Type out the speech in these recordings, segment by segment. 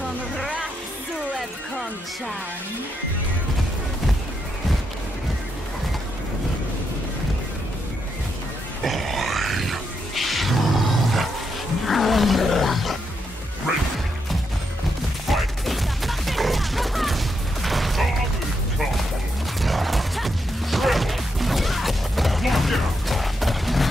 Pomrak Sueb Kongchan.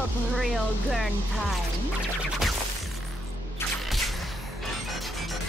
Job real Gurnpine.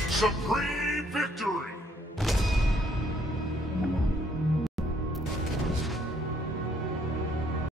Supreme Victory!